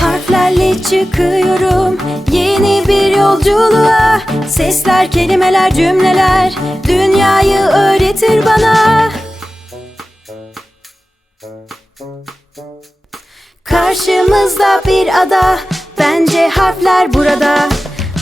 Harflerle çıkıyorum yeni bir yolculuğa. Sesler, kelimeler, cümleler dünyayı öğretir bana. Karşımızda bir ada Bence harfler burada.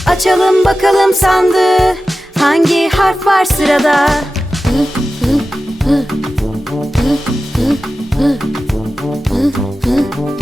Açalım bakalım sandığı Hangi harf var sırada?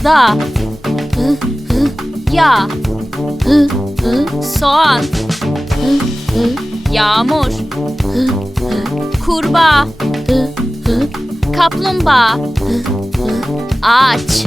Da. Ya. Soğan. Yağmur. Kurbağa. Kaplumbağa. Ağaç.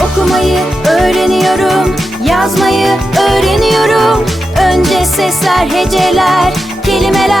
Okumayı öğreniyorum Yazmayı öğreniyorum. Önce sesler, heceler, kelimeler